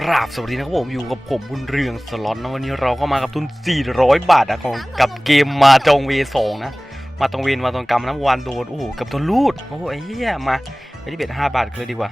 กราบสวัสดีนะครับผมอยู่กับผมบุญเรืองสล็อตนะวันนี้เราก็มากับทุน 400 บาทนะของกับเกมมาจองเวสองนะ มาตรงเวนมาตรงกรรมนะเมื่อวานโดนโอ้โหกับตัวรูดโอ้โหไอ้เหี้ยมาไปที่เบ็ดห้าบาทกันเลยดีกว่า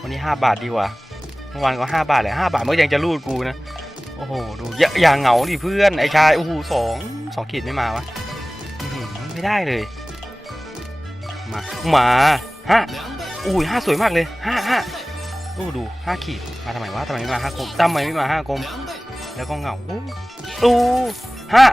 วันนี้ 5 บาทดีกว่าเมื่อวานก็ 5 บาทแหละ5บาทมันยังจะรูดกูนะโอ้โหดูอย่าอย่าเหงาดิเพื่อนไอ้ชายโอ้โหสองสองขีดไม่มาวะไม่ได้เลย มามาฮะอุ้ยห้าสวยมากเลยห้าห้า ดูดูห้าขีดมาทำไมวะทำไมไม่มาห้ากลมทำไมไม่มาห้ากลม แล้วก็เหงาอู้ดูห้า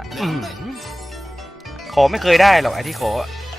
ขอไม่เคยได้หรอกไอ้ที่ขอ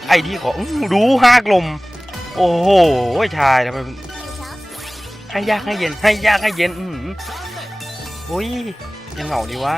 ไอ้ที่ขออดูห้ากลม โอ้โหชายทำไมให้ยากให้เย็นให้ยากให้เย็นอืมโอ้ยยังเหงาดีวะ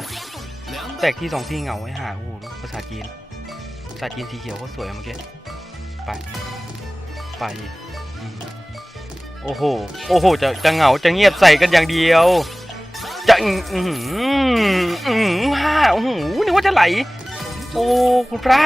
แตกที่สองที่เหงาไว้หาโอ้โหภาษาจีนภาษาจีนสีเขียวก็สวยเมื่อกี้ไปไปอืม โอ้โห โอ้โห จะจะเหงาจะเงียบใส่กันอย่างเดียว จะอืออืออือห้าโอ้โหนึกว่าจะไหล โอ้ คุณพระ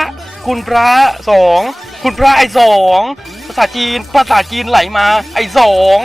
คุณพระสอง คุณพระไอสอง ภาษาจีน ภาษาจีนไหลมา ไอสอง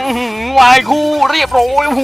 วายคู่เรียบร้อยโอ้โห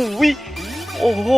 โอ้โห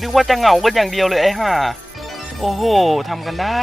นึกว่าจะเหงากันอย่างเดียวเลยไอ้ห่า โอ้โหทำกันได้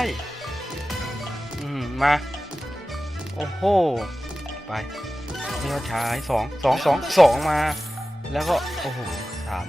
อืม มา โอ้โห ไป นี่ก็ใช้สองสองสองสองมา แล้วก็ โอ้โหสาม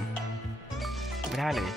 ไม่ได้เลย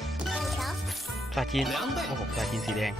ภาจีน โอ้โหภาจีนสีแดง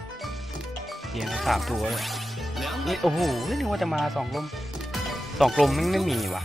เรียงกันสามตัวเลยนี่โอ้โหนึกว่าจะมาสองลมสองกลมไม่งไม่มีว่ะ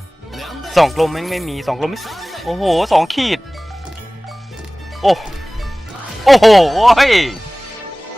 สองกลมไม่งไม่มีสองกลมไม่โอ้โหสองขีด โอ้โอ้โหเฮ้ย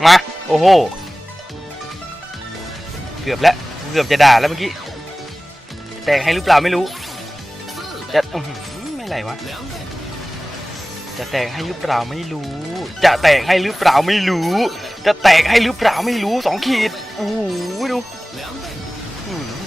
มาโอ้โห เกือบแล้ว เกือบจะด่าแล้วเมื่อกี้ แตกให้หรือเปล่าไม่รู้ จะอืไม่ไหลวะ จะแตกให้หรือเปล่าไม่รู้ จะแตกให้หรือเปล่าไม่รู้ จะแตกให้หรือเปล่าไม่รู้สองขีดโอ้โหดู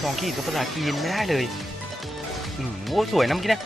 สองขีดกับภาษาจีนไม่ได้เลยอืมโอ้สวยนะเมื่อกี้นะ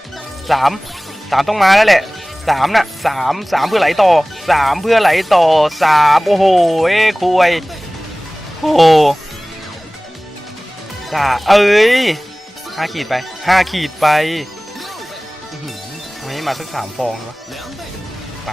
สามสามต้องมาแล้วแหละสามน่ะสามสามเพื่อไหลต่อสามเพื่อไหลต่อสามโอ้โหเอ้คุยโอ้โหสาเอ้ย ห้าขีดไปห้าขีดไปทำไมไม่มาสักสามฟองวะไป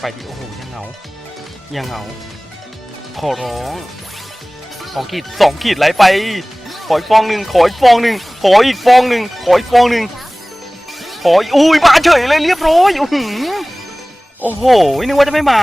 ไปดิโอ้โหยังเหงายังเหงาขอร้องสองขีดสองขีดไหลไป ขออีกฟองหนึ่งขออีกฟองหนึ่งขออีกฟองหนึ่งขออีกฟองหนึ่งขออุ้ยมาเฉยเลยเรียบร้อยอื้อหือโอ้โหนึกว่าจะไม่มา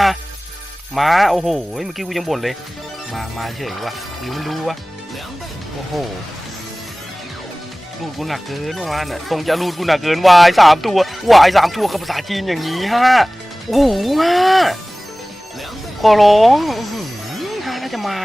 มา โอ้โหเมื่อกี้กูยังบ่นเลย มา มาเฉยว่ะหรือมันรู้วะ อ้โหรูดกูหนักเกินเมื่อวานอะตรงจะรูดกูหนักเกินวายสามตัววายสามตัวกับภาษาจีนอย่างนี้ฮะโอ้โหห้าขอร้องอื้อหือห้าน่าจะมา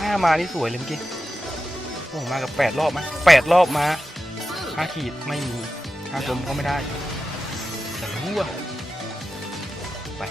ห้ามานี่สวยเลยเมื่อกี้โอ้มากับแปดรอบมาแปดรอบมาห้าขีดไม่มีห้ากลมก็ไม่ได้แต่รู้อะไป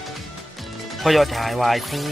พอยอดชายวายคู่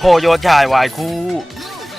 พอยอดชายวายคู่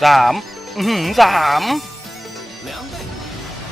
สาม อือหือสาม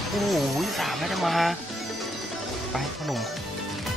โอ้โหสามน่าจะมา ไปพ่อหนุ่ม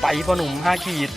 ไปพ่อหนุ่มห้าขีด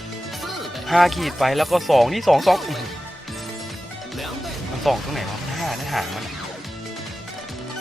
ห้าขีดไปแล้วก็สองนี่สองสองอือมันสองตรงไหนวะห้าน้าห่างมัน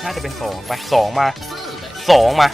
น่าจะเป็นสองไปสองมาสองมา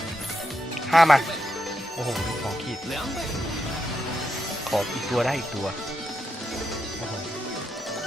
ห้ามา โอ้โหสองขีด ขออีกตัวได้อีกตัว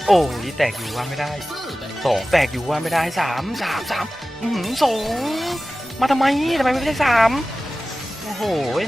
โอ้ยแตกอยู่ว่าไม่ได้สองแตกอยู่ว่าไม่ได้สามสามสามอือหือสองมาทำไมทำไมไม่ได้สามโอ้โห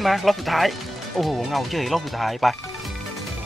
มารอบสุดท้าย โอ้โหเงาเฉยรอบสุดท้ายไป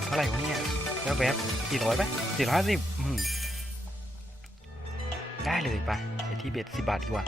เท่าไหร่วะเนี่ยแล้วแบบสี่ร้อยไปสี่ร้อยห้าสิบได้เลยไปไปที่เบ็ดสิบบาทดีกว่า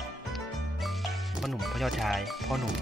พ่อหนุ่มพ่อยอดชายพ่อหนุ่ม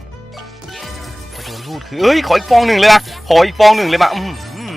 จะโดนรูดคือเอ้ยขออีกฟองหนึ่งเลยนะขออีกฟองหนึ่งเลยมาอือหือ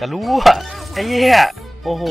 จะรู้อะไอ้เหี้ย โอ้โห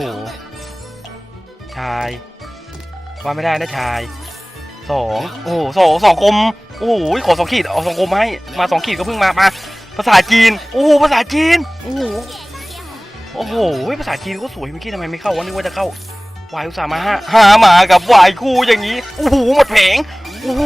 ชาย ว่าไม่ได้นะชาย สอง โอ้โหสองสองกลมโอ้โห ขอสองขีด เอาสองกลมมาให้ มาสองขีดก็เพิ่งมา มา ภาษาจีน โอ้โห ภาษาจีน โอ้โห โอ้โห ภาษาจีนก็สวยเมื่อกี้ทำไมไม่เข้าวะนึกว่าจะเข้าวายอุตส่าห์มาห้าหามากับวายคู่อย่างนี้ โอ้โห หมดแผง โอ้โห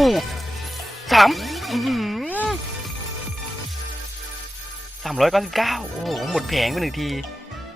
สามสามร้อยเก้าสิบเก้าโอ้โห หมดแผงไปหนึ่งที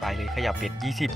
ไปเลยขยับเป็ดยี่สิบ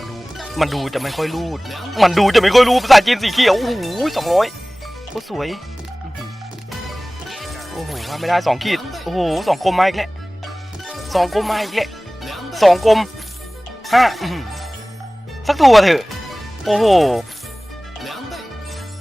มันดูมันดูจะไม่ค่อยรูด มันดูจะไม่ค่อยรูดภาษาจีนสีเขียว โอ้โหสองร้อยโคตรสวย โอ้โหว่าไม่ได้สองขีด โอ้โหสองกลมมาอีกแล้วสองกลมมาอีกแล้วสองกลมห้าอื้อหือสักตัวเถอะ โอ้โห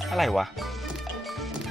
อะไรวะ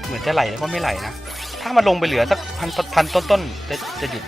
เหมือนจะไหลแล้วก็ไม่ไหลนะ ถ้ามันลงไปเหลือสักพันพันต้นๆจะจะหยุด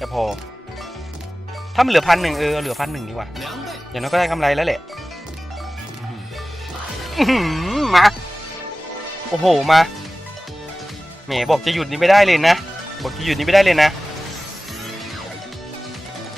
จะพอ ถ้ามันเหลือพันหนึ่งเออเหลือพันหนึ่งดีกว่า อย่างน้อยก็ได้กำไรแล้วแหละมา โอ้โห มาแหมบอกจะหยุดนี้ไม่ได้เลยนะ บอกจะหยุดนี้ไม่ได้เลยนะ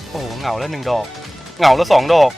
โอ้โหเหงาแล้วหนึ่งดอก เหงาแล้วสองดอก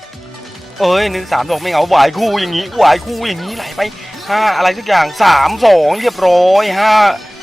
เอ้ยหนึ่งสามดอกไม่เหงาหวายคู่อย่างนี้หวายคู่อย่างนี้ไหลไปห้าอะไรสักอย่างสามสองเรียบร้อยห้า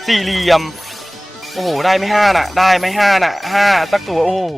สี่เหลี่ยม โอ้โห ได้ไม่ห้าน่ะ ได้ไม่ห้าน่ะห้าสักตัว โอ้โห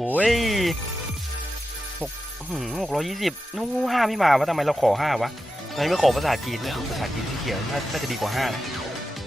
หกร้อยยี่สิบนู้ห้าไม่มาวะทำไมเราขอห้าวะทำไมไม่ขอภาษาจีนเนี่ยภาษาจีนที่เขียวน่าน่าจะดีกว่าห้านะ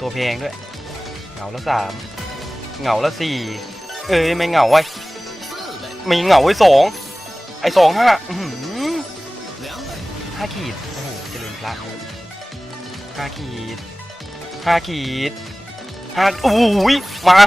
ตัวแพงด้วย เหงาละสามเหงาละสี่เอ้ยไม่เหงาไว้ไม่เหงาไว้สองไอ้สองห้าห้าขีดโอ้โหเจริญพระห้าขีดห้าขีด ห้าโอ้ยมา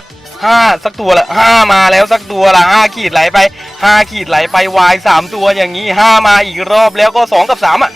ห้าสักตัวละห้ามาแล้วสักตัวละห้าขีดไหลไปห้าขีดไหลไปวายสามตัวอย่างนี้ห้ามาอีกรอบแล้วก็สองกับสามอะ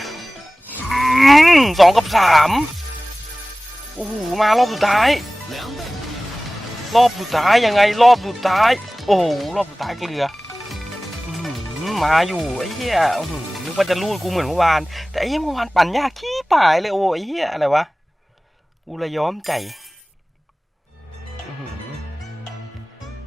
สองกับสามโอ้โหมารอบสุดท้าย รอบสุดท้ายยังไงรอบสุดท้าย โอ้โหรอบสุดท้ายเกลือมาอยู่ไอ้เหี้ยอื้อหือนึกว่าจะรูดกูเหมือนเมื่อวาน แต่ไอ้เมื่อวานปั่นยากขี้ป่ายเลยโอ้ไอ้เหี้ยอะไรวะกูละย้อมใจ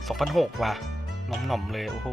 สองพันหกว่ะหน่อมหน่อมๆเลย โอ้โห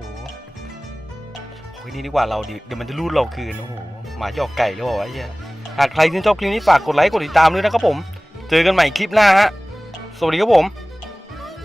โอ้ยนี่ดีกว่าเราดิเดี๋ยวมันจะรูดเราคืน โอ้โห หมาหยอกไก่หรือเปล่าไอ้เหี้ยหากใครที่นชอบคลิปนี้ฝากกดไลค์กดติดตามด้วยนะครับผม เจอกันใหม่คลิปหน้าฮะ สวัสดีครับผม